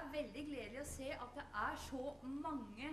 er veldig gledelig å se at det er så mange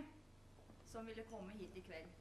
som ville komme hit i kveld.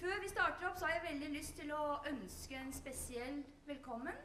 Før vi starter opp, så har jeg veldig lyst til å ønske en spesiell velkommen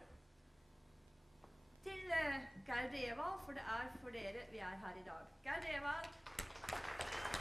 til uh, Gerd Evald, for det er for dere vi er her i dag. Gerd Evald.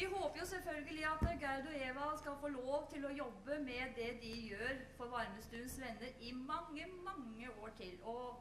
Vi håper jo selvfølgelig at Gerd og Eva skal få lov til å jobbe med det de gjør for Varmestuens venner i mange, mange år til. Og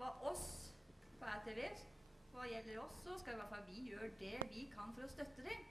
hva oss på RTV, hva gjelder oss, så skal i hvert fall vi gjøre det vi kan for å støtte dem.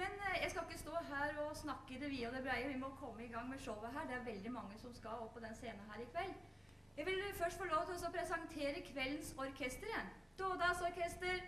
Men eh, jeg skal ikke stå her og snakke det vide og det breie. Vi må komme i gang med showet her. Det er veldig mange som skal opp på den scenen her i kveld. Jeg vil først få lov til å presentere kveldens orkester igjen. Dodas orkester.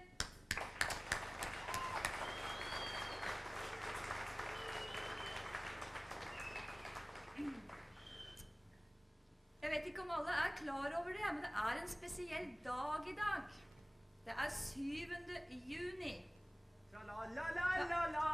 Jeg vet ikke om alle er klar over det, men det er en spesiell dag i dag. Det er 7. juni. Tra-la-la-la-la-la,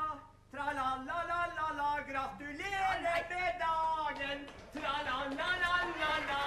tra-la-la-la-la-la, gratulerer med dagen, tra-la-la-la-la-la.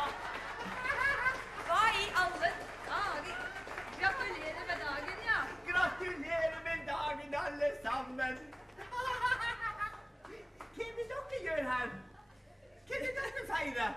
Hva i alle dager? Gratulerer med dagen, ja. Gratulerer med dagen, alle sammen. Hva vil dere gjøre her? Hva vil dere feire?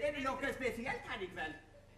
Er det noe spesielt her i kveld?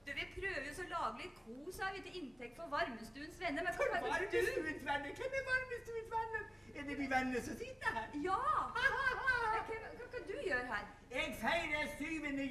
Du, Vi prøver jo så lage litt kos her til inntekt for Varmestuens venner. Men For hva? Varmestuens venner? Hvem er Varmestuens venner? Er det de vennene som sitter her? Ja! Hva hva kan du gjøre her? Jeg feirer 7.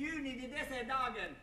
juni, det er det som er dagen.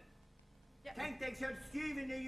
Ja. Tenk deg selv 7.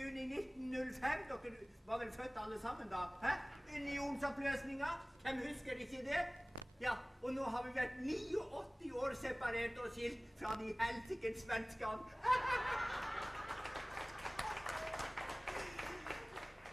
juni 1905. Dere var vel født alle sammen da? Hæ? Unionsoppløsninga. Hvem husker ikke det? Ja, og nå har vi vært 89 år separert og skilt fra de helsikens svenskene.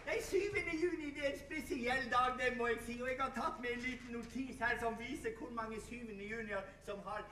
Den 7. juni det er en spesiell dag, det må jeg si. Og jeg har tatt med en liten notis her som viser hvor mange 7. junier som har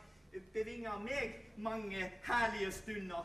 bevinga meg mange herlige stunder.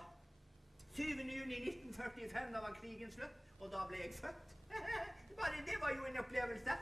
7. juni 1945, da var krigen slutt, og da ble jeg født. Bare det var jo en opplevelse.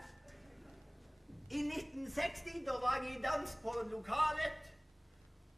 I 1960, da var jeg i dans på lokalet.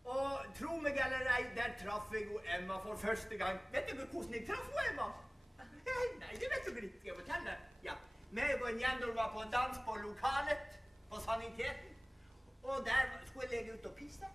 Og tro meg eller ei, der traff jeg jo Emma for første gang. Vet dere hvordan jeg traff hun Emma? Nei, det vet dere ikke. Skal jeg fortelle? Ja. Meg og en jenter var på dans på lokalet, på saniteten. Og der skulle jeg ut og pisse.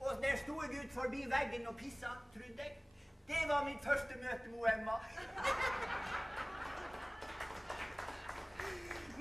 Og der sto jeg ut forbi veggen og pissa, trodde jeg. Det var mitt første møte med Emma.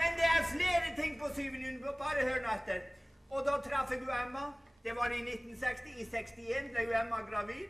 Men det er flere ting på 7. juni. Bare hør nå etter. Og da traff jeg Emma. Det var i 1960. I 61 ble Emma gravid.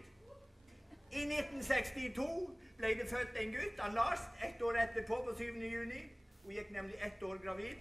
I 1962 ble det født en gutt av Lars ett år etterpå, på 7. juni. Hun gikk nemlig ett år gravid.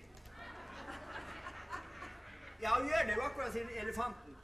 Ja, hun gjør det jo akkurat siden elefanten.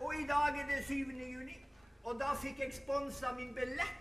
Og i dag er det 7. juni, og da fikk jeg sponsa min billett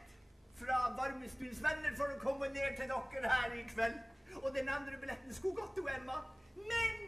fra Varmestuens venner for å komme ned til dere her i kveld. Og den andre billetten skulle gått til Emma, men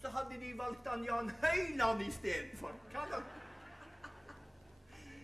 så hadde de valgt han Jan Høyland istedenfor.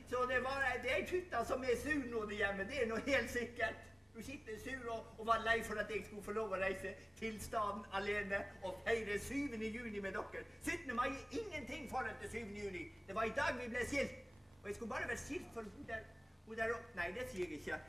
Så det var det ei tutta som er sur nå det hjemme, det er noe helt sikkert. Hun sitter sur og, og var lei for at jeg skulle få lov å reise til staden alene og feire 7. juni med dere. 17. mai er ingenting forhold til 7. juni. Det var i dag vi ble skilt. Og jeg skulle bare vært skilt for hun der, hun der Nei, det sier jeg ikke.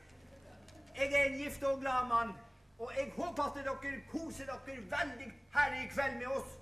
Jeg er en gift og glad mann, og jeg håper at dere koser dere veldig her i kveld med oss.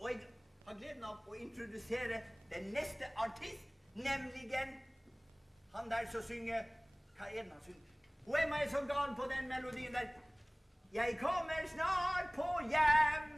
Og jeg har gleden av å introdusere den neste artist, nemlig han der som synger Hva er det han synger? Hun er meg så gal på den melodien der. Jeg kommer snart på hjem.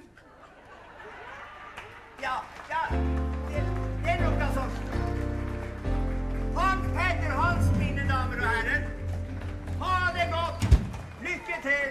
Ja, ja, det, det er noe sånt. Hans Petter Hans, mine damer og herrer. Ha det godt. Lykke til.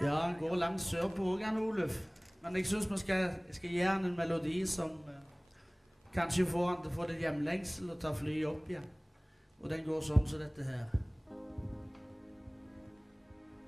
Ja, han går langt sørpå òg, han Oluf. Men jeg syns vi skal, skal gi han en melodi som eh, kanskje får han til å få litt hjemlengsel og ta flyet opp igjen. Og den går sånn som dette her.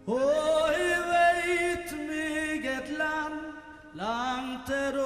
Og jeg veit meg et land langt der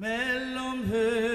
mellom hög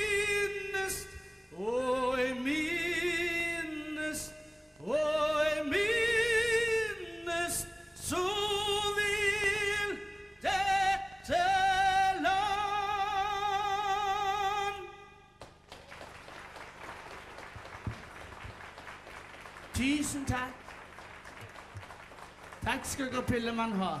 ha.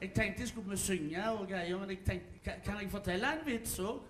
Jeg tenkte jeg skulle synge og greier, men jeg tenkte, kan, jeg fortelle en vits òg?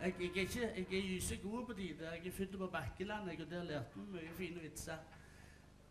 Jeg, jeg, er ikke, jeg er gysegod god på de der. Jeg er født på Bakkeland, og der lærte vi mye fine vitser.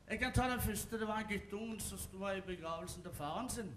Jeg kan ta den første. Det var en guttungen som var i begravelsen til faren sin.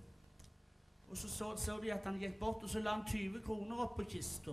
Og så så, så de at han gikk bort, og så la han 20 kroner opp på kista.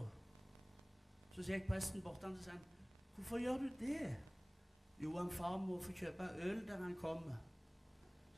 Så gikk presten bort til han og sa 'Hvorfor gjør du det?' Jo, han far må få kjøpe øl der han kommer.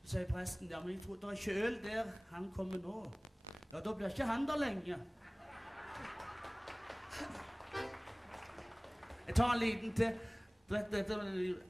Så sier presten, 'Ja, men jeg tror det er ikke øl der han kommer nå.' Ja, da blir ikke han der lenge. Jeg tar en liten til. Du vet, dette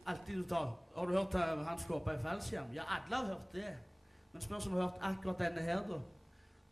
alltid du tar. Har du hørt at han skulle hoppe i fallskjerm? Ja, alle har hørt det. Men spørs om du har hørt akkurat denne her, da.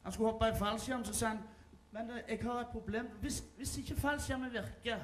Han skulle hoppe i fallskjerm, så sa han Men eh, jeg har et problem. Hvis, hvis ikke fallskjermen virker,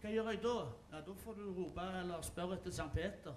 hva gjør jeg da? Ja, Da får du rope eller spørre etter St. Peter.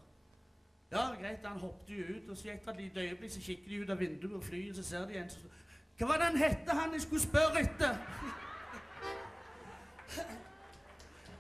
Ja, greit, han hoppet jo ut, og så gikk det et lite øyeblikk, så kikker de ut av vinduet på flyet, så ser de en som Hva var det han hette, han jeg skulle spørre etter?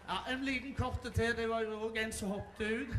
Ja, En liten kort til. Det var jo òg en som hoppet ut.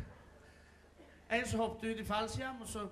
En som hoppet ut i fallskjerm, og så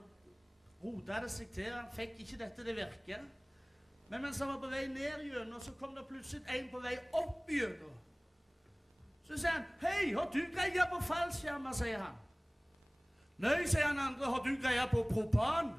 rota det seg til. Han fikk ikke dette til å virke. Men mens han var på vei ned gjennom, så kom det plutselig en på vei opp gjennom. Så sier han 'Hei, har du greie på fallskjermer?' sier han. 'Nei', sier han andre, 'har du greie på propan?'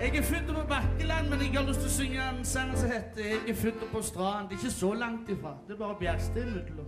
Jeg er født på Bakkeland, men jeg har lyst til å synge en sang som heter 'Jeg er født på stranden'. Det er ikke så langt ifra. Det er bare Bjergsted imellom.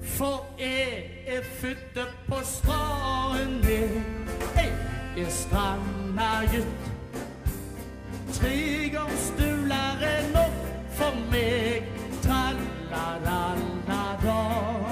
For jeg er født på stranden, jeg er strandagutt. Tre ganger er nok for meg, tralla-la-la-da.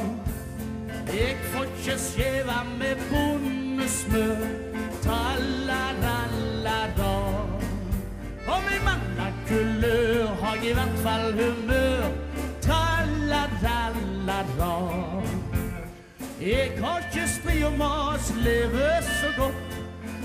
Jeg får ikke skjeva med bondesmør, tralla-la-la-da. Om jeg mangler kulør, har jeg i hvert fall humør, tralla-la-la-da. Jeg har ikke stri og mas, lever så godt.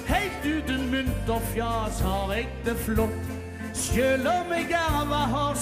Helt uten mynt og fjas har jeg det flott. Sjøl om jeg arva har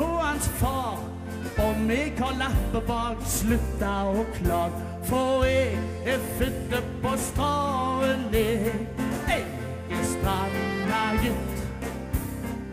og hans far. Om jeg har lappe bak, slutta å klage. For jeg er født på stranden, jeg. Jeg er stranda gitt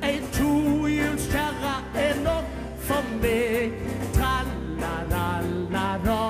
Ei tohjulskjerre er nok for meg. Tralla-la-la-la.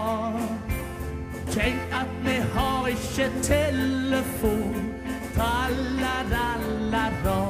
Tenk at vi har ikke telefon. Tralla-la-la-la.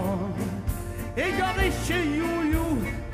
Jeg har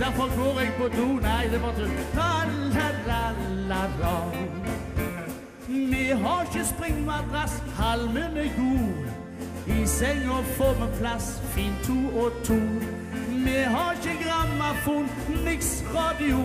derfor går jeg på do. Nei, det var tull. La-la-la-la-la. Vi har ikke springmadrass, halmen er god. I senga får vi plass, fin to og to. Vi har ikke grammafon, niks radio.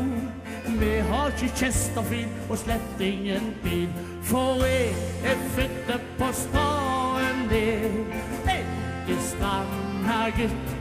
Vi har ikke Chesterfield og slett ingen bil. For jeg er født på stranden, jeg. Jeg er stranda gutt.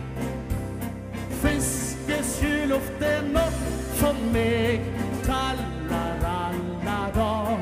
Fiskeskyluft er nok for meg. Tralla-la-la-da.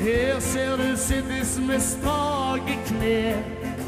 Her ser du Siddis med strake knær.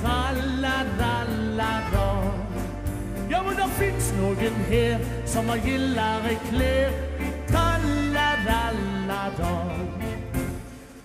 Tralla-la-la-da. Ja, men det fins noen her som har gildere klær. Tralla-la-la-da.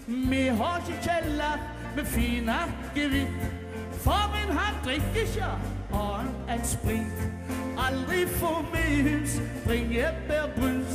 Vi har ikke kjeller med fin akevitt. Far min, han drikker ikke annet enn sprit. Aldri for mye hus, bringebærbrus.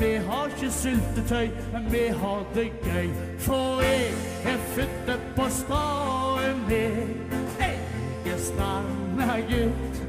Vi har ikke syltetøy, men vi har det gøy. For jeg er født på stranden, jeg. Jeg er stranda gutt.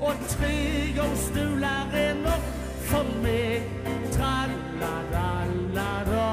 Og trehjulsstøvler er nok for meg. Tralla-la-la-la.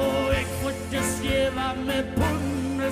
Og jeg får ikke skjeva med bonde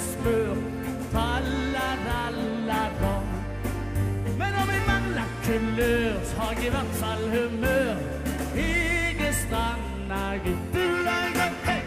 er stranda gutt. Du lager hei!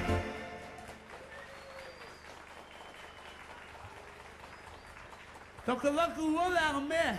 Dere var gode å være med.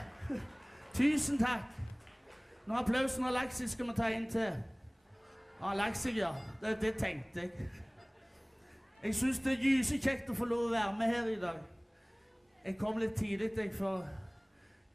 Tusen takk. Når applausen har lagt seg, skal vi ta en til. Har lagt seg, ja. Det, det tenkte jeg. Jeg syns det er gysekjekt å få lov å være med her i dag. Jeg kom litt tidlig, jeg, for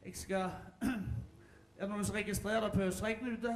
jeg skal Er det noen som registrerer pøsregn ute?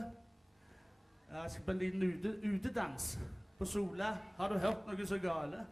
Jeg skal på en liten ute, utedans på Sola. Har du hørt noe så gale?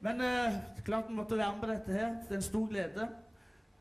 Men eh, klart vi måtte være med på dette her. Det er en stor glede.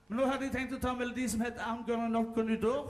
Men nå hadde jeg tenkt å ta en melodi som heter I'm Gonna Knock on Your Door.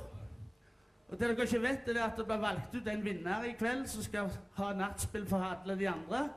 Og det dere ikke vet, er at det ble valgt ut en vinner i kveld som skal ha nattspill for alle de andre.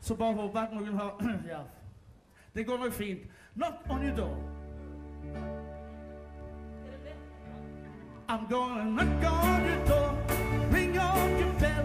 Så bare håper at noen har Ja. Det går nok fint. Knock on your door. I'm gonna knock on your door, ring on your bell,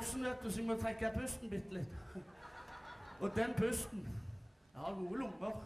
voksen, vet du, så jeg må trekke pusten bitte litt. Og den pusten Jeg har gode lunger.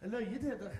Jeg løy til det.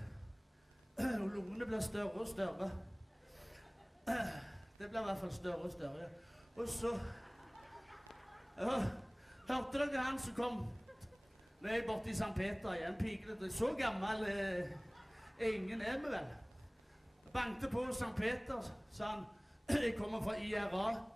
Og lungene blir større og større. Det blir i hvert fall større og større. Og så ja, Hørte dere han som kom Nå er jeg borte i St. Peter igjen. Pikene Så gammel eh, ingen er vi vel? Bankte på St. Peter, sa han. Jeg kommer fra IRA.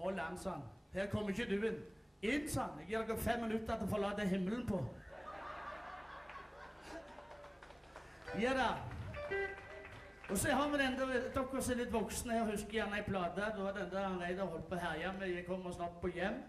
Hold an, sa han. Her kommer ikke du inn. Inn, sa han. Jeg gir dere fem minutter til å forlate himmelen på. Ja da. Og så har vi den der, dere som er litt voksne her, husker gjerne ei plate. Da var den der han Reidar holdt på å herje med 'Jeg kommer snart på hjem'.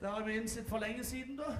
Det har vi innsett for lenge siden, da.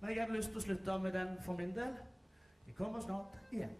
Men jeg hadde lyst til å slutte med den for min del. 'Jeg kommer snart hjem'.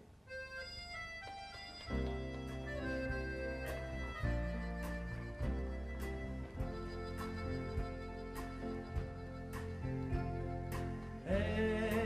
En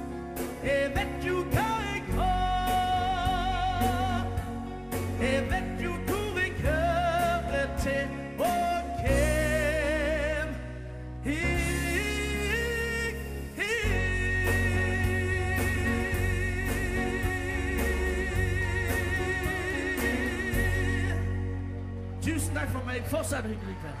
Fortsatt hyggelig kveld.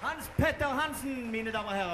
Hans Petter Hansen, mine damer og herrer.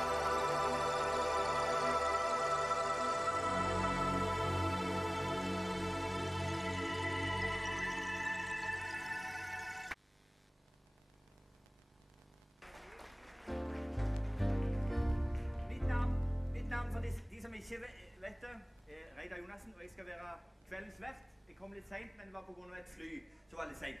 Reidar Jonassen, og jeg skal være kveldens vert. Jeg kom litt seint, men det var pga. et fly som var litt seint.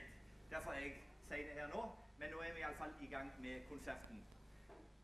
Derfor er jeg sein her nå, men nå er vi iallfall i gang med konserten.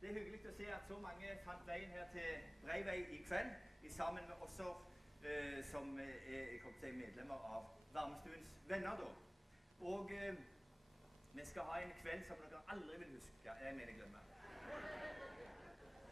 Det er hyggelig å se at så mange fant veien her til Breivei i kveld, sammen med oss eh, som er jeg til å si, medlemmer av Varmestuens venner. da. Og eh, vi skal ha en kveld som dere aldri vil huske. Jeg mener glemme.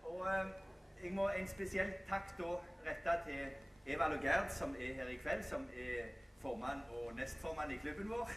Og eh, jeg må en spesiell takk da rette til Evald og Gerd, som er her i kveld, som er formann og nestformann i klubben vår.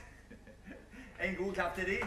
en god klapp til de.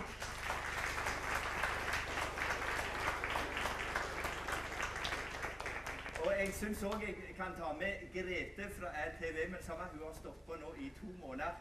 Og jeg syns òg jeg kan ta med Grete fra RTV, men som hun har stått på nå i to måneder.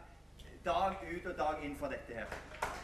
Dag ut og dag inn for dette her.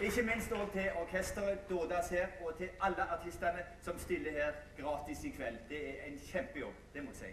Ikke minst òg til orkesteret Dådas her, og til alle artistene som stiller her gratis i kveld. Det er en kjempejobb, det må jeg si.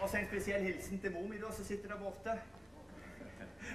Og så en spesiell hilsen til mor mi, da, som sitter der borte.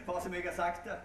Bare som jeg har sagt det.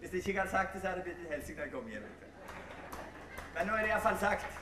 Hvis jeg ikke hadde sagt det, så hadde det blitt en helsike når jeg kom hjem. Men nå er det iallfall sagt.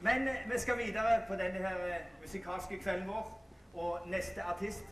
Men eh, vi skal videre på denne her eh, musikalske kvelden vår. Og neste artist,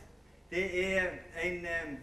det er en eh,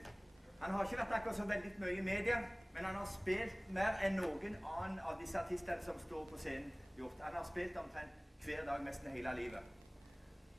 Han har ikke vært akkurat så veldig mye i media, men han har spilt mer enn noen annen av disse artistene som står på scenen, gjort. Han har spilt omtrent hver dag nesten hele livet.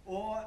Og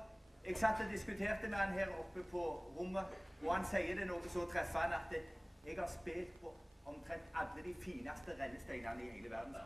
jeg satt og diskuterte med han her oppe på rommet, og han sier det noe så treffende at jeg har spilt på omtrent alle de fineste rennesteinene i hele verden.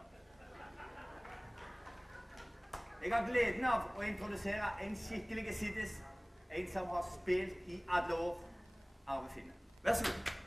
Jeg har gleden av å introdusere en skikkelig siddis. En som har spilt i alle år. Arve Finne. Vær så god.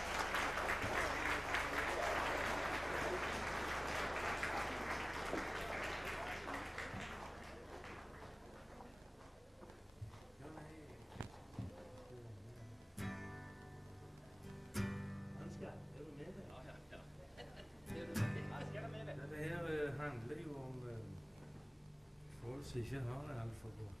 Folk som ikke har det altfor godt.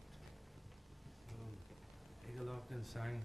Så jeg har lagd en sang.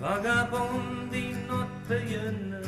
Vagabond i nattøyene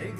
Ei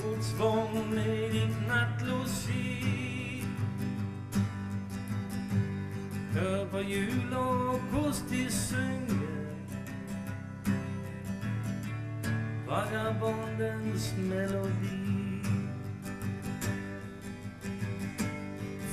Vagabondens melodi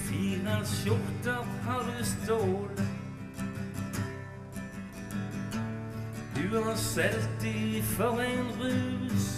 Fire Deres skjorter har du stålet. Du har solgt de for en rus.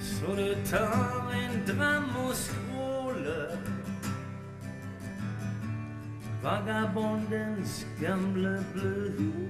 Så du tar en dram og skråler. Vagabondens gamle blues.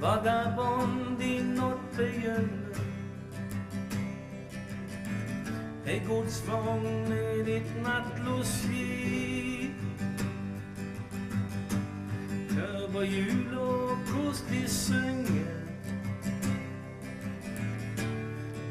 Vagabond i nattbegynder. Ei godsvogn i ditt nattlosji. Hør på hjul og kos de synger.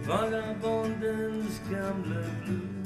Vagabondens gamle blues.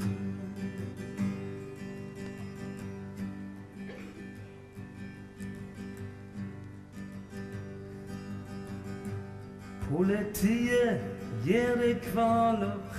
Politiet gir deg kvaler.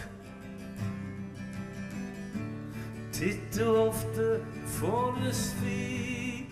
Titt og ofte får du svi.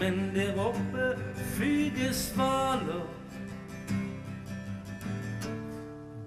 Men der oppe fyker svaler.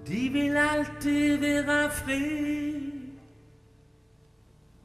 De vil alltid være fri.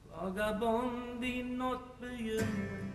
Vagabond i nattbyen.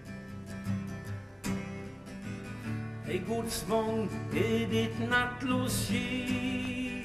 Ei godsvogn i ditt nattlosji.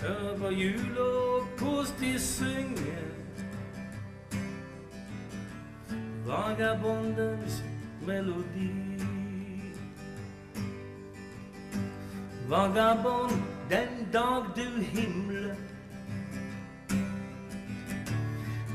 Hør på jula kos de synger. Vagabondens melodi. Vagabond den dag du himler.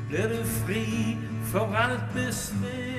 Blir du fri for alt besvær.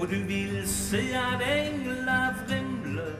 Og du vil se at engler vrimler.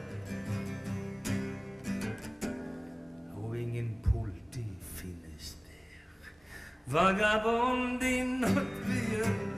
Og ingen politi finnes der. Vagabond i nattbyen.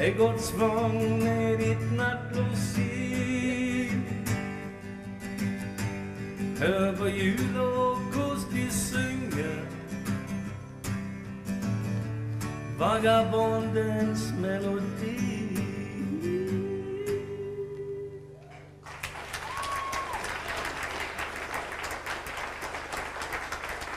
Ei godsvogn i ditt nattlosji. Hør på jula hvordan de synger.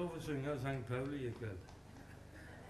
Lov å synge St. Pauli i.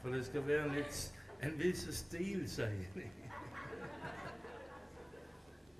For det skal være en, litt, en viss stil, sier de.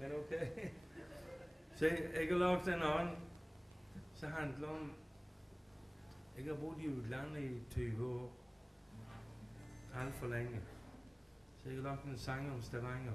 Men ok. Så jeg har lagd en annen som handler om Jeg har bodd i utlandet i 20 år. Altfor lenge. Så jeg har lagd en sang om Stavanger.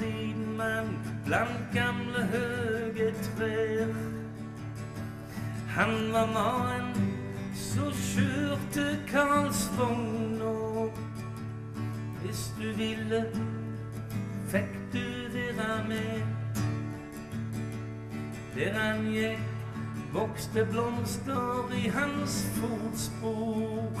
Blomster i hans fotspor.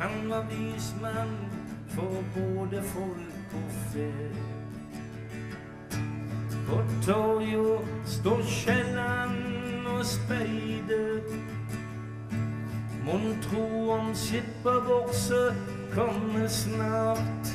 Han var vismann for både folk og fe. På torget står Kielland og speider. Mon tro om skippergodset kommer snart.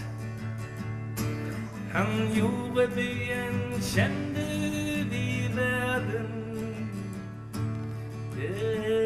Han gjorde byen kjent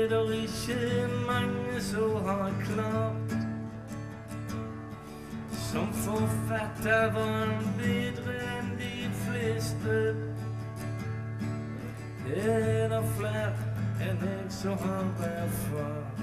i. Det ikke mange som har klart. Som forfatter var han bedre enn de fleste. Det er da flere enn jeg som har erfart.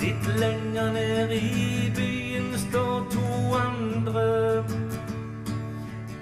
Litt lenger ned i byen står to andre.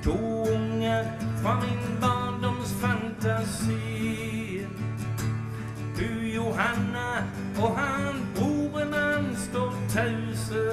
To unge fra min barndoms fantasi. Hun Johanna og han boremann står tause.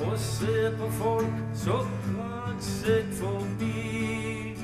Og ser på folk som seg forbi.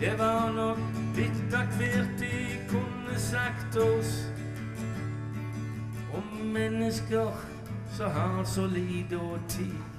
Det var nok litt av hvert de kunne sagt oss om mennesker som har så lite tid.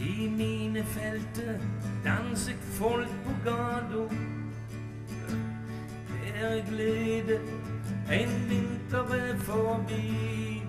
I minefeltet danser folk på gata. Der er glede, en vinter er forbi.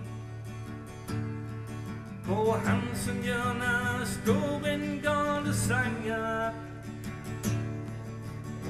På Hansenhjørnet står en gardesanger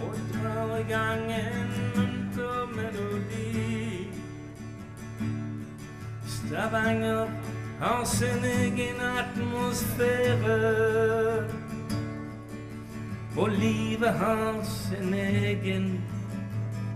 og drar i gang en munter melodi. Stavanger har sin egen atmosfære. Og livet har sin egen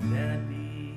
verdi.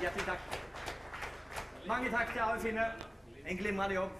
Hjertelig. Mange takk til alle Finne. En glimrende jobb.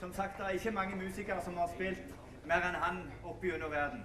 Som sagt, det er ikke mange musikere som har spilt mer enn han opp gjennom verden.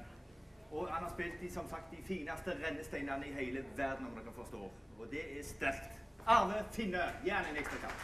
Og han har spilt de, som sagt, de fineste rennesteinene i hele verden, om dere forstår. Og det er sterkt. Arve Finne, gjerne en ekstra kamp.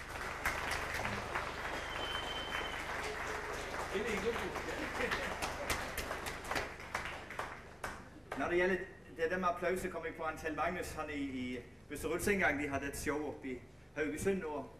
Når det gjelder det der med applaus, så kom jeg på han Kjell Magnus han i, i Busserud en gang. De hadde et show oppe i Haugesund. Og,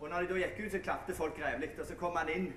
og når de da gikk ut, så klapte folk grevlig. Og så kom han inn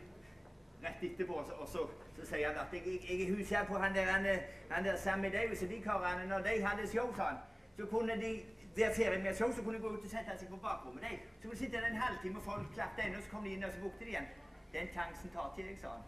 rett etterpå, og så, og så, så sier han at jeg, jeg, jeg husker på han der, han, han der Sammy Davis og de karene. Når de hadde show, han, så kunne de være ferdig med show, så kunne de gå ut og sette seg på bakrommet. De. Så kunne de sitte der en halvtime, og folk klappet ennå, så kom de inn, og så bukte de igjen. Den sjansen tar til jeg, sa han.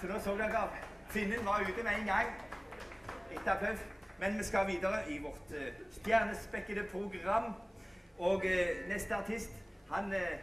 Så da så dere at Finnen var ute med en gang etter applaus. Men vi skal videre i vårt uh, stjernespekkede program. Og uh, neste artist, han, uh,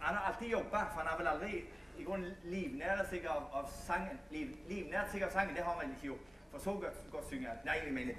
han har alltid jobba, for han har vel aldri i grunnen livnæret seg av, av sangen. Liv, livnært seg av sangen, det har man ikke gjort. For så godt, godt synger han. Nei, jeg mener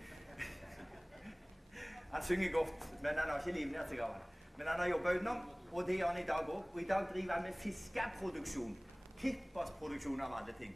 Han synger godt, men han har ikke livnært seg av den. Men han har jobba utenom, og det gjør han i dag òg. Og i dag driver han med fiskeproduksjon. Kippersproduksjon av alle ting.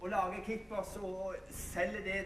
Og lager kippers og selger det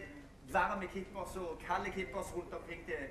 varme kippers og kalde kippers rundt omkring til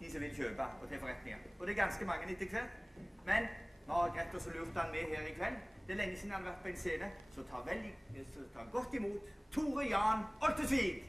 de som vil kjøpe, og til forretninger. Og det er ganske mange etter hvert. Men vi har greid oss å lurt han med her i kveld. Det er lenge siden han har vært på en scene, så ta, vel, så ta godt imot Tore Jan Oltesvik.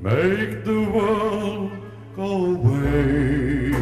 Make the world go away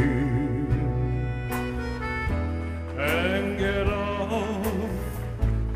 and get off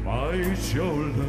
my shoulder.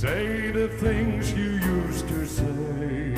Say the things you used to say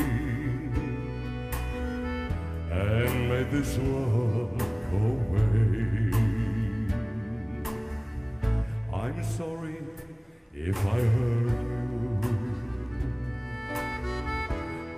and make this world go away. I'm sorry if I hurt you.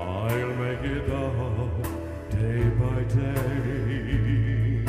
I'll make it up day by day.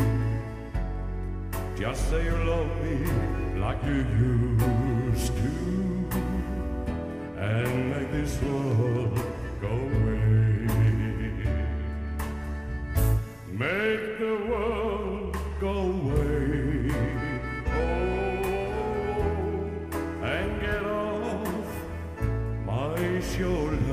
Just say you love me like you used to, and make this world go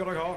skal dere ha.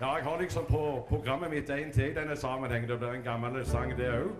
Ja, jeg har liksom på programmet mitt en til i denne sammenhengen. Det blir en gammel sang, det òg.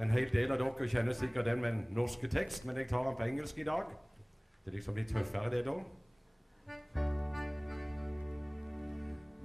En hel del av dere kjenner sikkert den med en norske tekst, men jeg tar den på engelsk i dag. Det er liksom litt tøffere, det, da.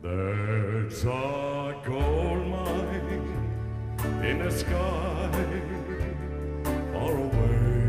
There's a gold mine in the sky far away.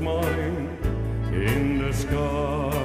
Mine in the sky.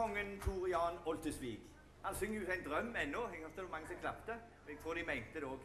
Kipperskongen Tore Jan Oltesvik. Han synger jo en drøm ennå. Jeg hørte det var mange som klappte. Jeg tror de mente det òg.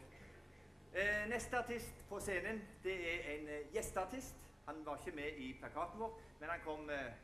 Eh, neste artist på scenen det er en eh, gjesteartist. Han var ikke med i plakaten vår, men han kom eh,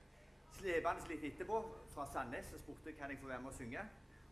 slepende litt etterpå fra Sandnes og spurte kan jeg få være med å synge.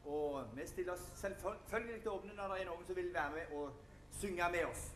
Og vi stiller oss selvfølgelig åpne når det er noen som vil være med og synge med oss.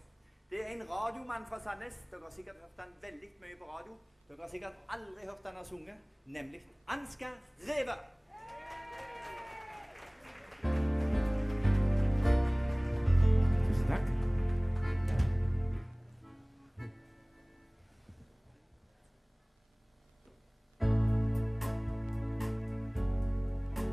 Det er en radiomann fra Sandnes. Dere har sikkert hørt han veldig mye på radio. Dere har sikkert aldri hørt han har sunget, nemlig 'Anska Reve.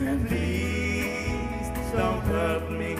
And please don't hurt me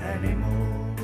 anymore.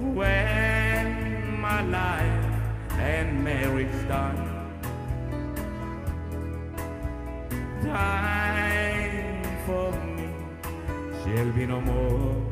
When my life and marriage done, time for me shall be no more.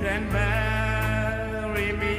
Then bury me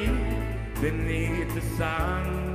beneath the sun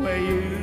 where you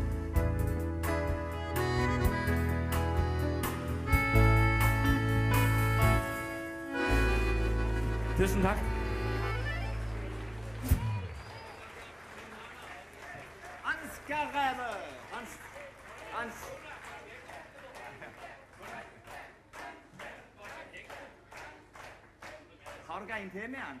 til med han?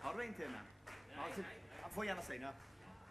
Har du en til med han? Altså, han får gjerne senere.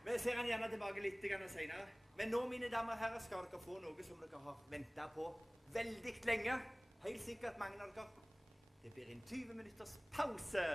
Vi ser han gjerne tilbake litt senere. Men nå, mine damer og herrer, skal dere få noe som dere har venta på veldig lenge. Helt sikkert mange av dere. Det blir en 20 minutters pause.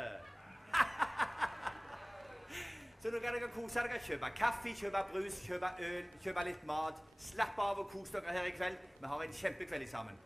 Så nå kan dere kose dere. Kjøpe kaffe, kjøpe brus, kjøpe øl, kjøpe litt mat. Slapp av og kos dere her i kveld. Vi har en kjempekveld sammen.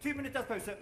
20 minutters pause.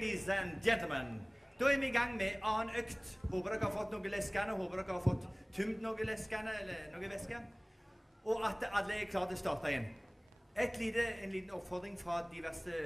Ladies and gentlemen. Da er vi i gang med annen økt. Håper dere har fått noe leskende. Håper dere har fått tømt noe leskende eller noe væske. Og at alle er klare til å starte igjen. Lite, en liten oppfordring fra diverse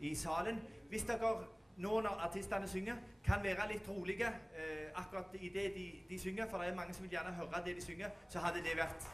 i salen. Hvis dere nå når artistene synger, kan være litt rolige eh, akkurat i det de, de synger, for det er mange som vil gjerne høre det de synger, så hadde det vært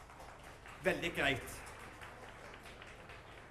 veldig greit.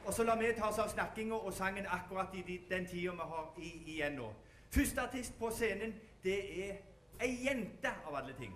Og så la vi ta oss av snakkinga og sangen akkurat i de, den tida vi har i, igjen nå. Første artist på scenen, det er ei jente av alle ting.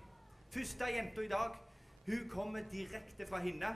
Første jenta i dag, hun kommer direkte fra henne.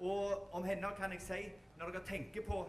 Og om henne kan jeg si, når dere tenker på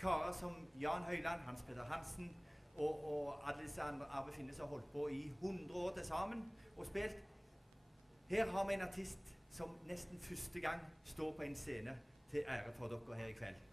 karer som Jan Høiland, Hans Petter Hansen og, og alle disse andre Arve Finnes har holdt på i 100 år til sammen og spilt Her har vi en artist som nesten første gang står på en scene til ære for dere her i kveld.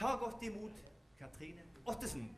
Ta godt imot Katrine Ottesen.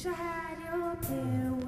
Puxar o teu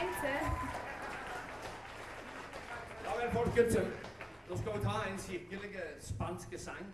en til. Ja vel, folkens. Nå skal vi ta en skikkelig spansk sang.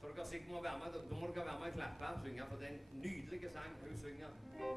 Så dere sikkert må være med, da må dere være med og klappe og synge, for det er en nydelig sang hun synger.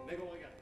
Vi går i gang.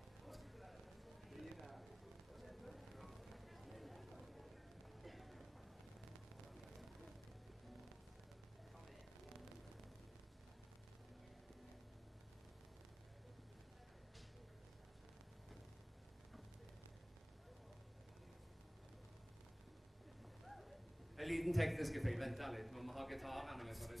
Liten teknisk feil. Vent litt. Vi må ha gitarene med, greier.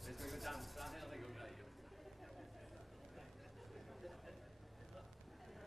Skal jo, danse her.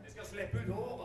Jeg skal slippe ut håret.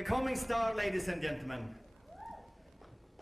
The coming star, ladies and gentlemen.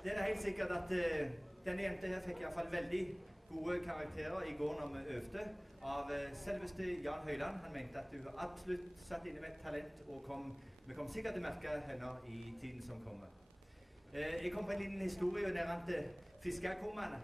Det er helt sikkert at uh, denne jenta her fikk iallfall veldig gode karakterer i går når vi øvde av uh, selveste Jan Høiland. Han mente at hun absolutt satt inne med et talent, og kom, vi kommer sikkert til å merke henne i tiden som kommer. Uh, jeg kom på en liten historie nærmere fiskekommene.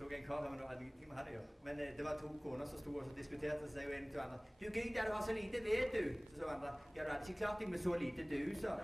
Så en kar her med hadde ingenting med han å gjøre. Men eh, det var to koner som sto og så diskuterte seg, og en til andre. Du Gud, ja, du har så lite ved, du. Så sa andre. Ja, du hadde ikke klart deg med så lite, du, sa.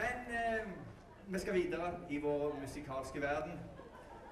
Men eh, vi skal videre i vår musikalske verden.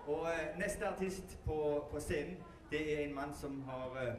Og eh, neste artist på, på scenen, det er en mann som har eh,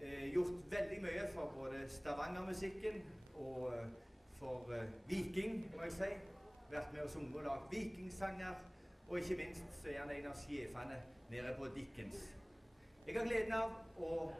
eh, gjort veldig mye for både Stavanger-musikken og eh, for Viking, må jeg si. Vært med og sunget og lagd vikingsanger. Og ikke minst så er han en av sjefene nede på Dickens. Jeg har gleden av å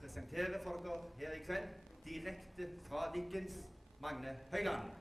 presentere for dere her i kveld, direkte fra Dickens, Magne Høiland.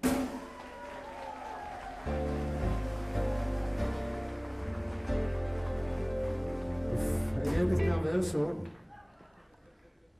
Jeg er litt nervøs òg.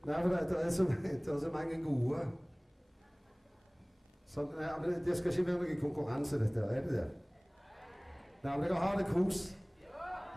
Nei, for det, er så, det er så mange gode. Så, ja, det skal ikke være noen konkurranse, dette. Er det det? Nei, men dere har det kos.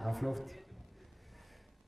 Ja, flott.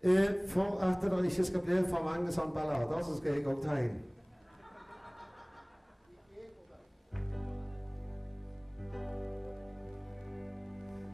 Eh, for at det ikke skal bli for mange sånne ballader, så skal jeg òg ta en.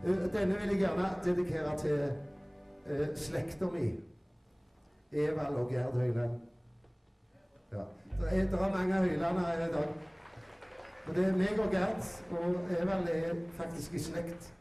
Eh, Denne vil jeg gjerne dedikere til eh, slekta mi. Evald og Gerd Høyland. Ja. Det er, det er mange Høylander her i dag. Og det er meg og Gerd, og Evald er faktisk i slekt.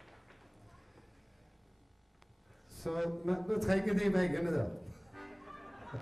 Så vi, trenger de veggene der.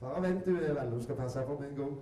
Bare vent du, Evald. Du skal passe på meg en gang.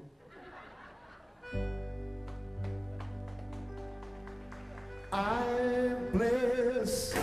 I'm blessed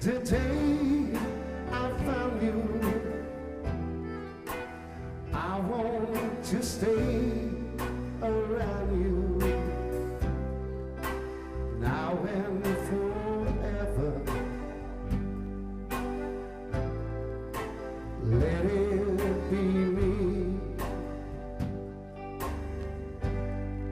today I found you. I want to stay around you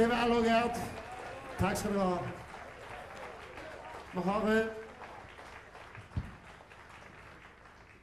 Evald og Gerd, takk skal dere ha. Vi har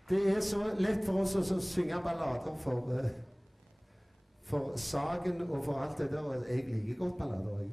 Det er så lett for oss å synge ballader for, eh, for saken og for alt det der. Jeg liker godt ballader. Jeg.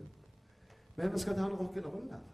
Men vi skal ta en rock'n'roll her.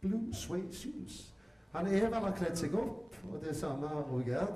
Blue Sway shoes. Han Evald har kledd seg opp, og det samme har Roger.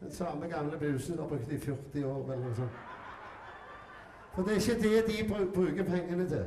Den samme gamle busen har brukt i 40 år eller noe sånt. For det er ikke det de bruker pengene til.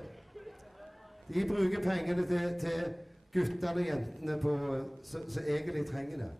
De bruker pengene til, til guttene og jentene på, som som egentlig trenger det.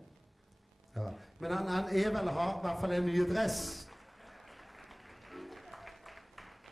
Ja. Men han, han Evald har i hvert fall en ny dress.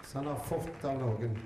Som han har fått av noen.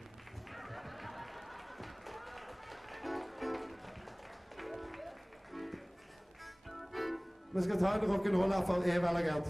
Vi skal ta en rock'n'roll her for Evald og Gerd.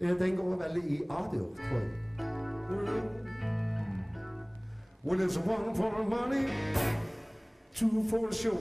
Eh, Den går veldig i A-dur, tror jeg. Well, it's one for money, two for the show.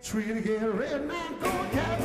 Three to get red, now go cat,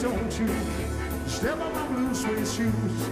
don't you step on my blue suede shoes.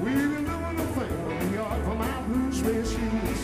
We've been doing the thing on the yard for my blue suede shoes.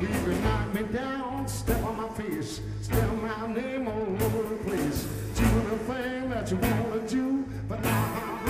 You can knock me down, step on my face, step my name all over the place. Doing the thing that you wanna do, but now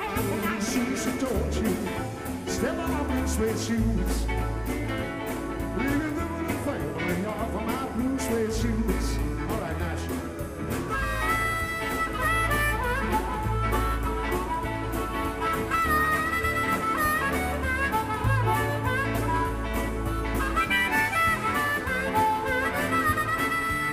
I'm on my shoes, so don't you step on my suede shoes. We've been doing the thing on the yard for my blue suede shoes.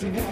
To do,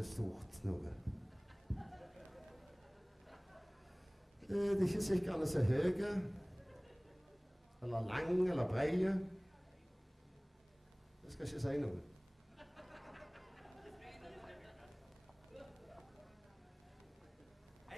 det stort. Noe. Det er ikke sikkert han er så høy, eller lang eller brei. Jeg skal ikke si noe.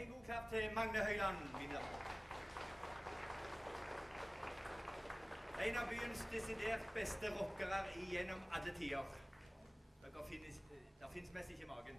En god klapp til Magne Høiland. mine damer. En av byens desidert beste rockere gjennom alle tider. Mest ikke magen.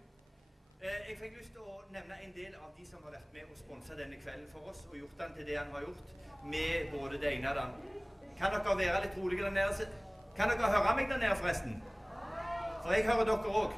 Eh, jeg fikk lyst til å nevne en del av de som har vært med og sponsa denne kvelden for oss, og gjort den til det han har gjort, med både det ene og det andre. Kan dere være litt rolige der nede? Kan dere høre meg der nede, forresten? For jeg hører dere òg.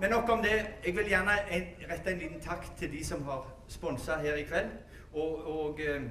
Men nok om det. Jeg vil gjerne en, rette en liten takk til de som har sponsa her i kveld. Og, og eh,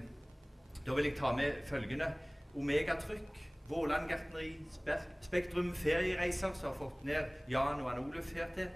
da vil jeg ta med følgende. Omegatrykk, Våland gartneri, Spektrum feriereiser, som har fått ned Jan og Ann Oluf her til.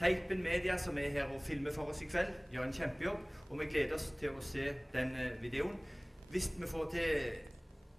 Teipen Media, som er her og filmer for oss i kveld, gjør en kjempejobb. Og vi gleder oss til å se den eh, videoen. Hvis vi får til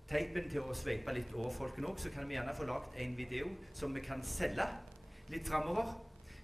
teipen til å sveipe litt over folkene òg, så kan vi gjerne få lagd en video som vi kan selge litt framover.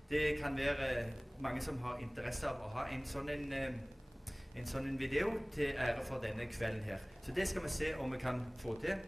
Det kan være eh, mange som har interesse av å ha en sånn en, eh, en sånn video til ære for denne kvelden her. Så det skal vi se om vi kan få til.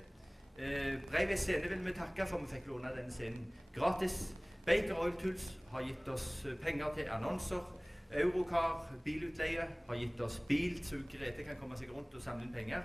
Eh, scene vil vi takke for vi fikk låne denne scenen gratis. Baker Oil Tools har gitt oss eh, penger til annonser. Eurocar bilutleie har gitt oss bil, så Grete kan komme seg rundt og samle inn penger.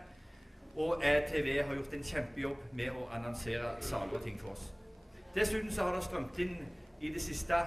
Og ETV har gjort en kjempejobb med å annonsere saker og ting for oss. Dessuten så har det strømt inn i det siste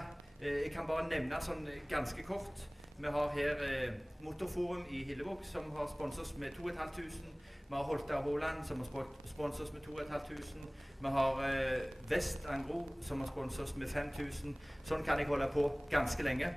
eh, Jeg kan bare nevne sånn ganske kort. Vi har her eh, Motorforum i Hillevåg som har sponset oss med 2500. Vi har Holta Haaland som har sponset oss med 2500. Vi har eh, Vest Angro som har sponset oss med 5000. Sånn kan jeg holde på ganske lenge.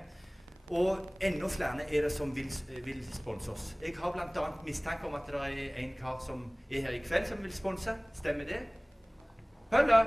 Og enda flere er det som vil, vil sponse oss. Jeg har bl.a. mistanke om at det er en kar som er her i kveld som vil sponse. Stemmer det? Pølle,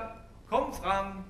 kom fram!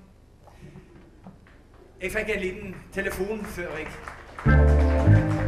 Jeg fikk en liten telefon før jeg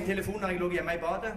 en telefon da jeg lå hjemme i badet.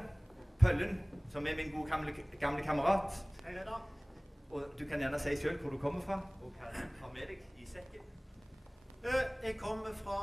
Pøllen, som er min gode gamle, gamle kamerat. Hei, Reidar. Og du kan gjerne si sjøl hvor du kommer fra, og hva du har med deg i sekken. Eh, Jeg kommer fra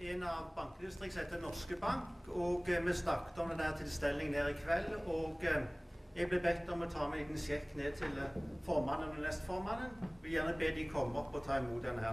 en av bankdistrikt som heter Norske Bank, og eh, vi snakket om den der tilstelningen her i kveld. Og eh, jeg ble bedt om å ta med en liten sjekk ned til formannen og nestformannen. Vil gjerne be de komme opp og ta imot denne her.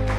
her.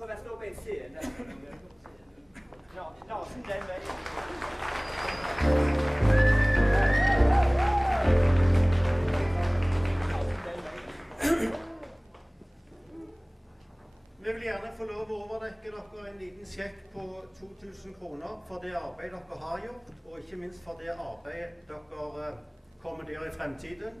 Arbeidet dere har gjort, og ikke minst for det arbeidet dere eh, kommer til å gjøre i fremtiden.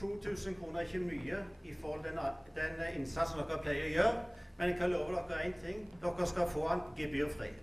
2000 kroner er ikke mye i forhold til den, den innsatsen dere pleier å gjøre, men jeg kan love dere én ting. Dere skal få den gebyrfri.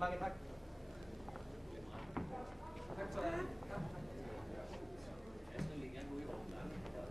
Mange takk.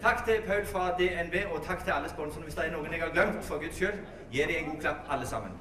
Takk til Paul fra DNB, og takk til alle sponsorene. Hvis det er noen jeg har glemt, for Guds skyld, gi dem en god klapp, alle sammen.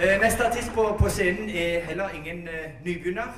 Eh, neste artist på, på scenen er heller ingen eh, nybegynner.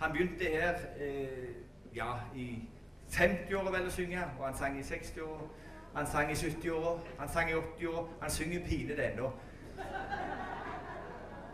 Han begynte her eh, ja, i 50-åra vel å synge, og han sang i 60-åra. Han sang i 70-åra, han sang i 80-åra. Han synger pinlig ennå.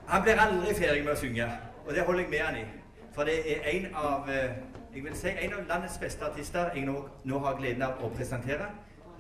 Han blir aldri ferdig med å synge, og det holder jeg med han i. For det er en av, eh, jeg vil si, en av landets beste artister jeg nå, nå har gleden av å presentere,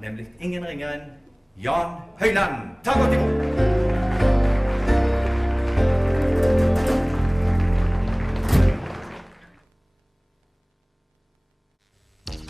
nemlig ingen ringere enn Jan Høyland. Ta godt imot!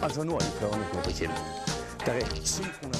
Altså, nå er klare med på Kilden. Der er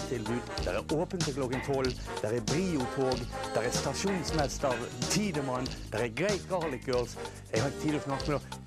tilbud, der er åpent til klokken tolv, der er Brio-tog, der er stasjonsmester, Tidemann, der er Great Garlic Girls. Jeg har ikke tid å snakke med dere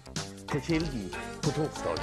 på Kilden på torsdag.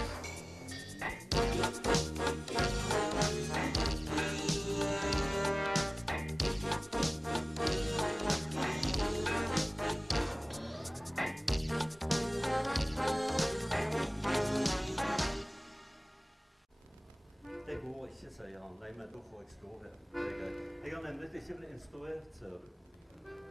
vreme došlo k stove. Čekaj, ja ne vem, jestli byli instruerce.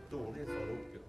Tohle je zalupka.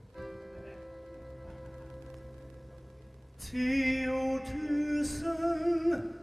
Tio tüsen,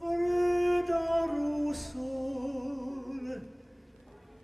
röda rosol,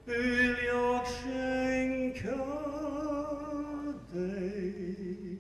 vill jag skänka dig.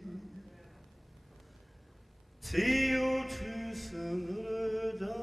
Tio tusen röda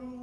rosol,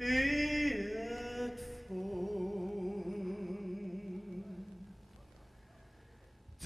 i et fond.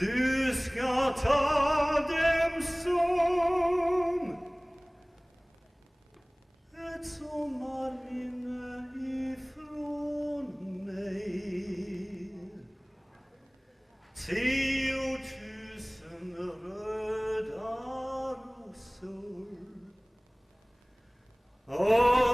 Du skal ta dem som et sommerminne ifrån meg. Tiotusen røda rosor og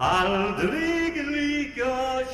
al drig liga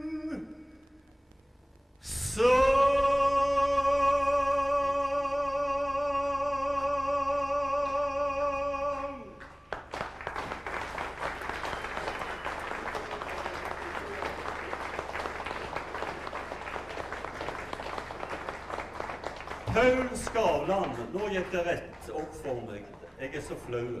Skavlan, nå gikk det rett opp for meg. Jeg er så flau.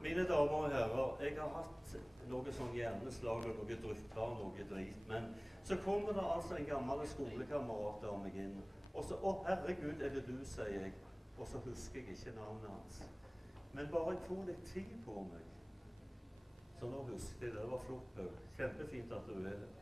Mine damer og herrer, jeg har hatt noe sånn hjerneslag og noe drypper og noe drit. Men så kommer det altså en gammel skolekamerat av meg inn. Og så 'Å, herregud, er det du', sier jeg. Og så husker jeg ikke navnet hans. Men bare jeg får litt tid på meg. Så nå husker jeg det. Var flott. Kjempefint at du er her.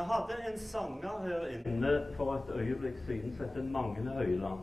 Vi hadde en sanger her inne for et øyeblikk siden som heter Magne Høiland.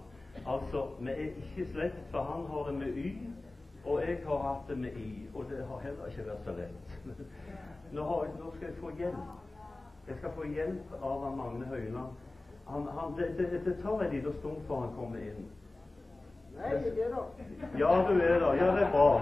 Altså, vi er ikke i slekt, for han har det med Y, og jeg har hatt det med I. Og det har heller ikke vært så lett. Nå, har, jeg- nå skal jeg få hjelp. Jeg skal få hjelp av han Magne Høiland. Han, han, det, det, det tar en liten stund før han kommer inn. Nei, det er da. Ja, du er der. Ja, det er bra.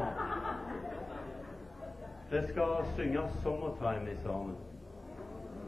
Det skal synges 'Summertime' sammen.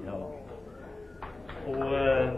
Ja. Og eh,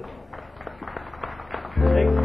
jeg,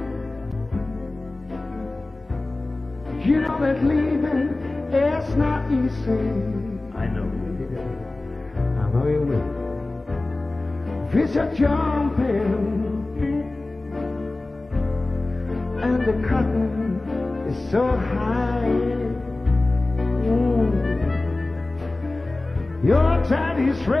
And he's rich,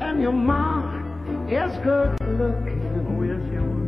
And your mom is good looking with you.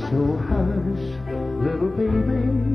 So hush, little baby.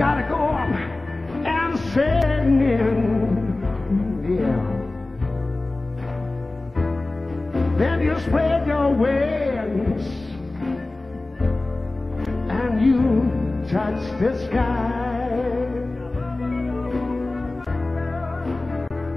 Gotta go up and sing in. Yeah. Then you spread your wings and you touch the sky.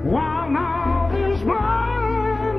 One of these mornings,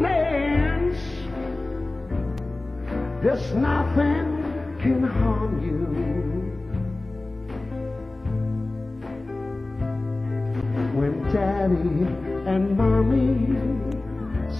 there's nothing can harm you. Daddy and mommy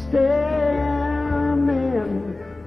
standing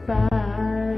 by.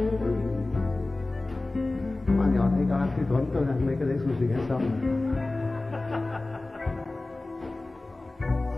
Man, jeg har ikke alltid drømt om at vi ikke skulle synge sammen.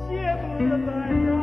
Summertime,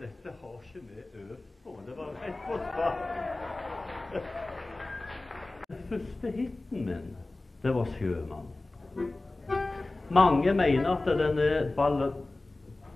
dette har ikke vi øvd på. Det var rett på svar. Den første hiten min, det var 'Sjømann'. Mange mener at den er ball...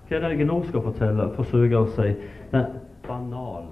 Hva er det jeg nå skal fortelle? Forsøke å si den banal.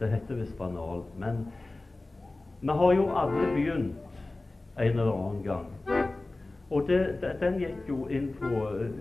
Det heter visst banal. Men vi har jo alle begynt en eller annen gang. Og det, det, den gikk jo inn på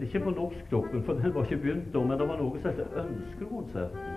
Ikke på Norsktoppen, for den var ikke begynt da, men det var noe som heter Ønskekonserten.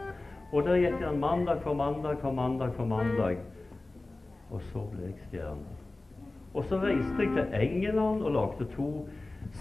Og der gikk den mandag for mandag for mandag for mandag. Og så ble jeg stjerne. Og så reiste jeg til England og lagde to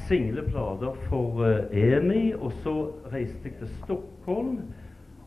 single plater for eh, EMI. Og så reiste jeg til Stockholm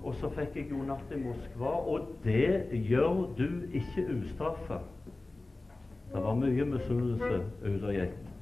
Og så fikk jeg jo natt i Moskva, og det gjør du ikke ustraffa. Det var mye misunnelse ute og gikk.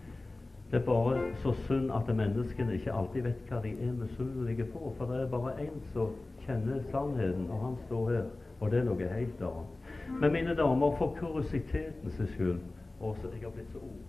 Det er bare så synd at menneskene ikke alltid vet hva de er misunnelige på. For det er bare én som kjenner sannheten, og han står her. Og det er noe helt annet. Men mine damer, for kuriositetens skyld også, Jeg har blitt så ord.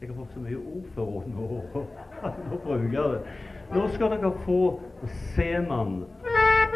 Jeg har fått så mye ord for nå, nå bruker jeg det. Nå skal dere få Seman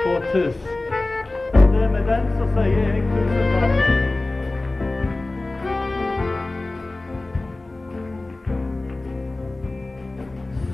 på tysk. Det er med den så sier jeg tusen takk.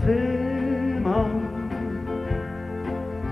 Seman,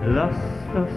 lass das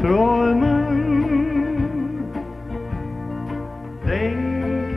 träumen. Denk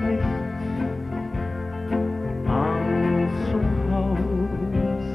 nicht an zu Haus.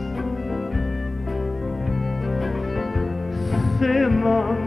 Seemann,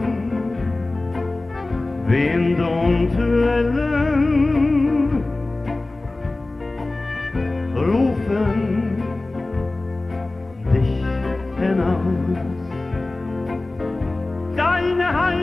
Wind und Wellen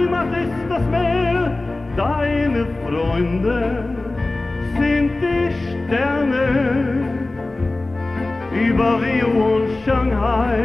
Heimat ist das Meer, deine Freunde sind die Sterne über Rio und Shanghai,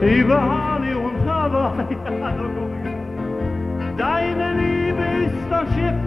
über Bali und Hawaii. Deine Liebe ist das Schiff,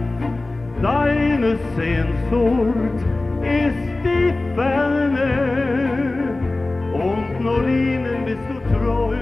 deine Sehnsucht ist die Ferne. Und nur ihnen bist du treu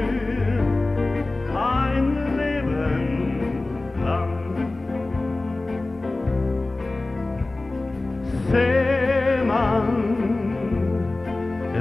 ser man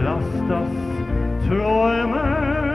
lastas träumen.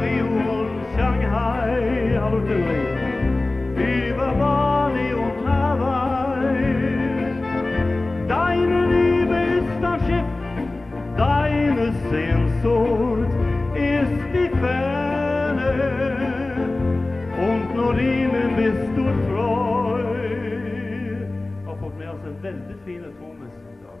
Veldig fin trommis i dag.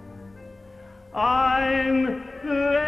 Ein Leben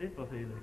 Litt for tidlig.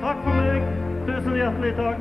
Takk for meg. Tusen hjertelig takk.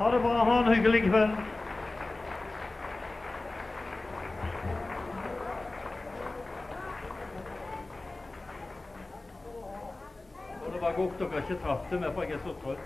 Ha det bra. Ha en hyggelig kveld. Dere ikke traff meg, for jeg er så trøtt.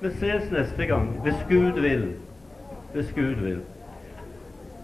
Vi ses neste gang, hvis Gud vil. Hvis Gud vil.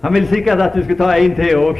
Han vil sikkert at du skal ta en til òg.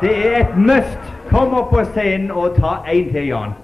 Det er et must. Kom opp på scenen og ta en til, Jan.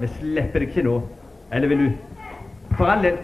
Vi slipper deg ikke nå. Eller vil du? For all del.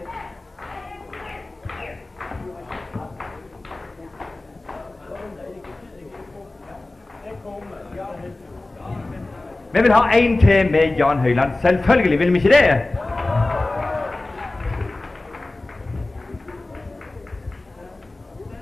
Vi vil ha en til med Jan Høiland. Selvfølgelig vil vi ikke det.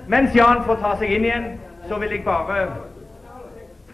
Mens Jan får ta seg inn igjen, så vil jeg bare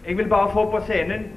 Jeg vil bare få på scenen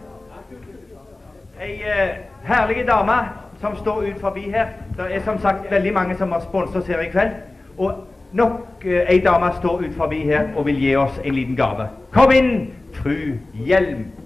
ei eh, herlig dame som står ut forbi her. Det er som sagt veldig mange som har sponset oss her i kveld. Og nok eh, ei dame står ut forbi her og vil gi oss en liten gave. Kom inn, fru Hjelm.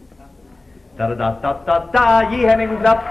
Da, da, da, da, da, da. Gi henne en god klapp.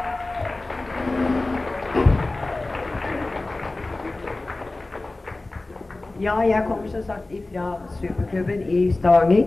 Ja, jeg kommer som sagt fra Superklubben i Stavanger.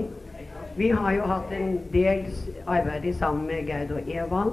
Vi har jo hatt en del arbeid sammen med Gerd og Evald.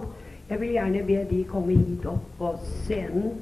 Jeg vil gjerne be de komme hit opp på scenen.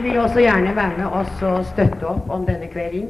Vi vil også gjerne være med oss og støtte opp om denne kvelden.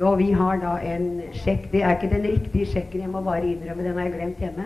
Og vi har da en sjekk. Det er ikke den riktige sjekken, jeg må bare innrømme, den har jeg glemt hjemme.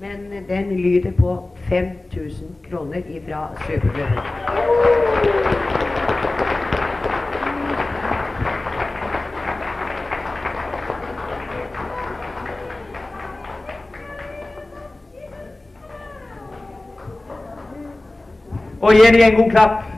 Men den lyder på 5000 kroner ifra Superklubben. Og gi dem en god klapp.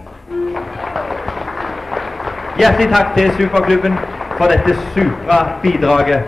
Hjertelig takk til Superklubben for dette supra bidraget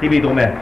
de bidro med.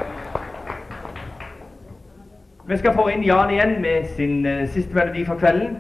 Vi skal få inn Jan igjen med sin eh, siste melodi for kvelden.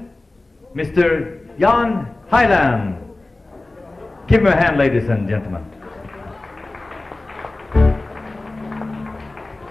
Mr. Jan Highland. Give him a hand, ladies and gentlemen.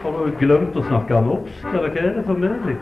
Har du glemt å snakke norsk, eller hva er det for meg?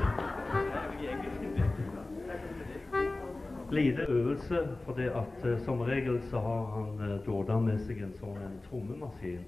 Lite øvelse, for det at eh, som regel så har han eh, Jordan med seg en sånn en trommemaskin.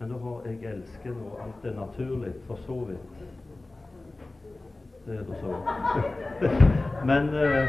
Men da har jeg elsken, og alt er naturlig, for så vidt. Det er det så. Men eh,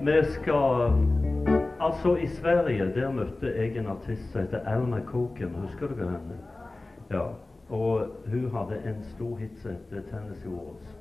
Vi skal Altså, i Sverige der møtte jeg en artist som heter Alma Koken. Husker dere henne? Ja. Og hun hadde en stor hit som heter Tennessee Walls.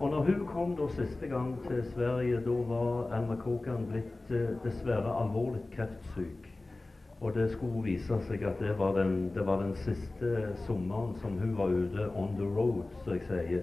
Og når hun kom da siste gang til Sverige, da var Alma Kokan blitt eh, dessverre alvorlig kreftsyk. Og det skulle vise seg at det var, den, det var den siste sommeren som hun var ute on the road, som jeg sier.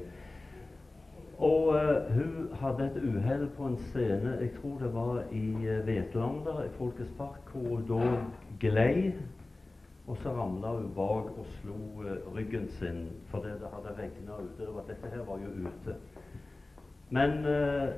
Og uh, hun hadde et uhell på en scene, jeg tror det var i uh, Vetlanda, i Folkets Park, hvor hun da glei. Og så ramla hun bak og slo uh, ryggen sin fordi det hadde regna ute. Dette her var jo ute. Men eh,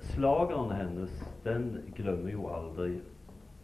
slageren hennes, den glemmer jo aldri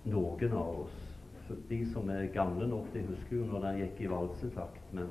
noen av oss. De som er gamle nok, de husker jo når den gikk i valsetakt. Men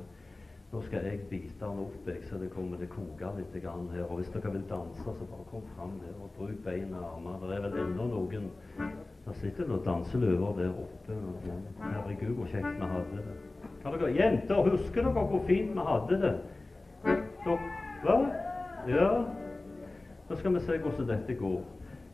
nå skal jeg bite den opp, jeg, så det kommer til å koke litt grann her. Og hvis dere vil danse, så bare kom fram der og bruk beina og armene. Det er vel ennå noen Der sitter noen danseløver der oppe. Herregud, hvor kjekt vi hadde det. Kan dere, Jenter, husker dere hvor fint vi hadde det? Dere, hva? Ja. Da skal vi se hvordan dette går.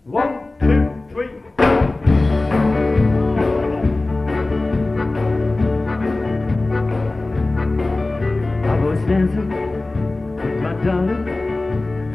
One, two, three. I was dancing with my darling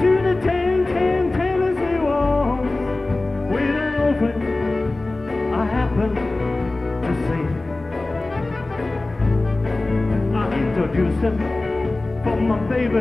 to the ten, ten Tennessee walls with an I happened to see. I introduced him for my baby,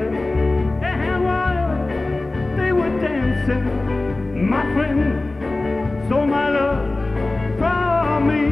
dancing, my friend so my love from me.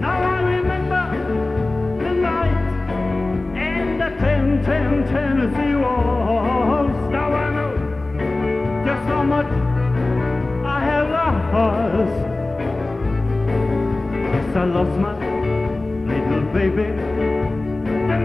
Now I remember the night and the ten, ten Tennessee walls. Now I know just how much I have lost. Yes, I lost my little baby. The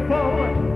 beautiful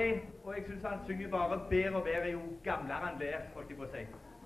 aldri, og jeg syns han synger bare bedre og bedre jo gamlere han blir. holdt jeg på å si.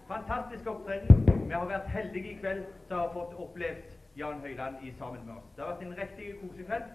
Fantastisk opptreden. Vi har vært heldige i kveld som har fått opplevd Jan Høiland i sammen med oss. Det har vært en riktig kosekveld.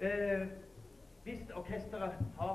kveld. Eh, hvis orkesteret har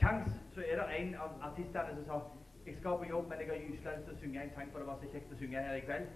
kjangs, så er det en av artistene som sa jeg skal på jobb, men jeg har gyselig lyst til å synge en sang, for det var så kjekt å synge her i kveld.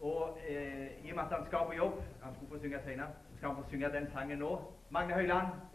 Og eh, i og med at han skal på jobb, han skulle få synge senere, så skal han få synge den sangen nå. Magne Høiland.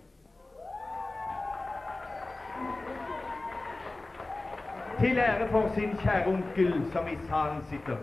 Til ære for sin kjære onkel som i salen sitter.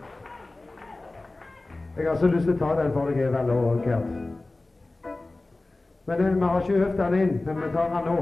Jeg har så lyst til å ta den for deg, Evald og Gerd. Men vi har ikke øvd den inn, men vi tar den nå.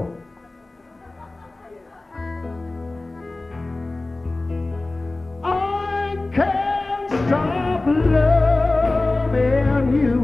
I can't stop loving you.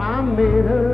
I made up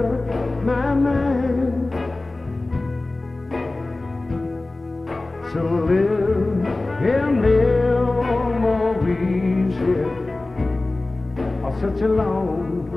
memories yeah, of such a long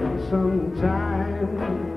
time.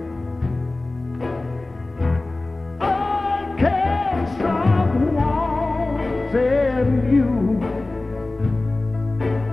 I can't stop wanting you.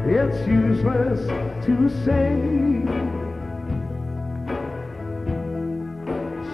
It's useless to say.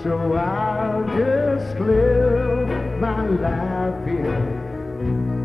So I'll just live my life here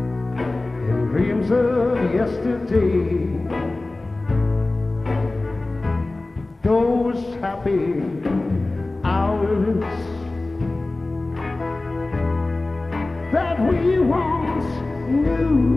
of yesterday. Those happy hours that we once knew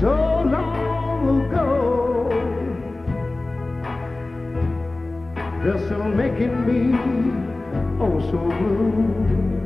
so long ago. They're still making me oh so blue.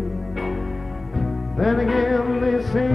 Then again, they say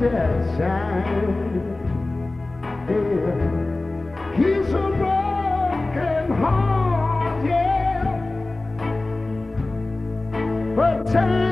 that time, yeah, he's a broken heart, yeah. But time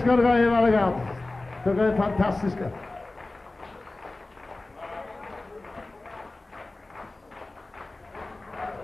Takk skal dere ha, Eva og Dere er fantastiske.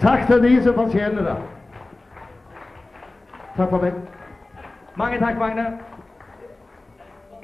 Takk til de som fortjener det. Takk for meg. Mange takk, Magne.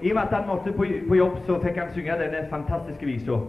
I og med at han måtte på, på jobb, så fikk han synge denne fantastiske visa.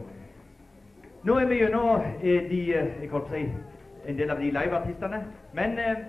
Nå er vi gjennom eh, de, eh, jeg holdt på å si, en del av de liveartistene. Men eh,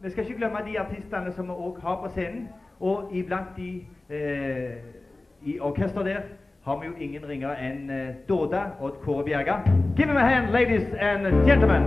vi skal ikke glemme de artistene som vi òg har på scenen. Og iblant de eh, i orkester der har vi jo ingen ringere enn eh, Dåda og Kåre Bjerga. Give them a hand, ladies and gentlemen.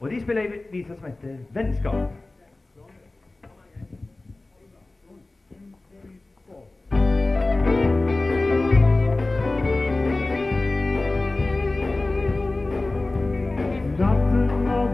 Og de spiller ei vise som heter 'Vennskap'.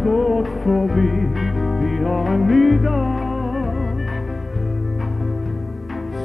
gått forbi. Vi har en ny dag.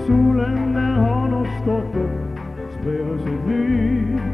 Solen den har nå stått opp, sprer sitt lys.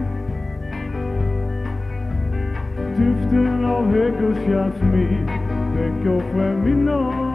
Duften av Høgers jasmin vekker frem minner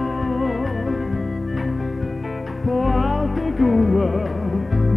på alt det gode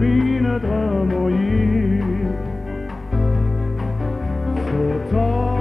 mine drømmer gir. Så ta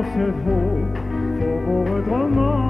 kanskje håp for våre drømmer.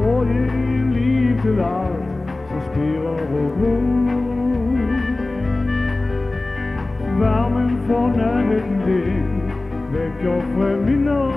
Og i liv til alt som spirer og gror. Varmen for nærheten din vekker frem minner.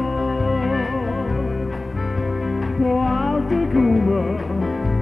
På alt det gode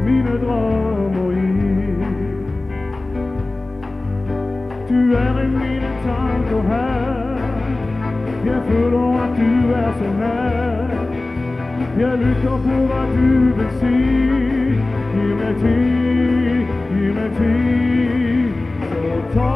mine drømmer gir. Du er i mine tanker her. Jeg føler at du er så nær. Jeg lytter på hva du vil si. Gi meg tid, gi meg tid. Så ta,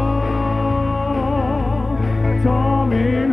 ta min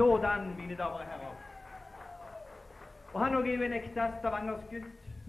Sådan, mine damer og herrer. Og Han er jo en ekte stavangersgutt,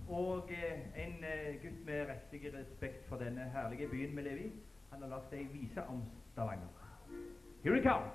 og eh, en eh, gutt med riktig respekt for denne herlige byen vi lever i. Han har lagd ei vise om Stavanger. Here we come.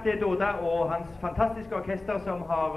Murat Doda og hans fantastiske orkester som har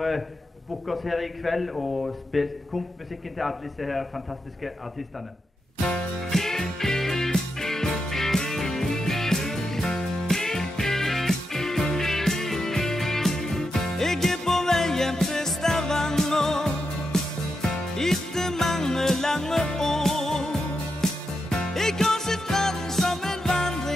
uh, oss her i kveld og spilt kompmusikken til alle disse her fantastiske artistene.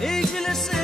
Ik wil het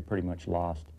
you're pretty much lost.